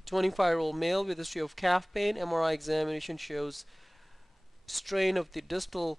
A 25-year-old male with history of calf pain. MRI examination shows strain of the distal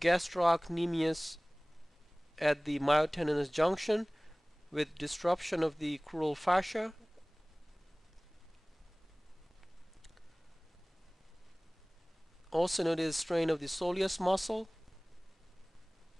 gastrocnemius at the myotendinous junction with disruption of the crural fascia. Also noted strain of the soleus muscle.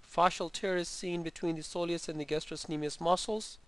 Fascial tear is seen between the soleus and the gastrocnemius muscles.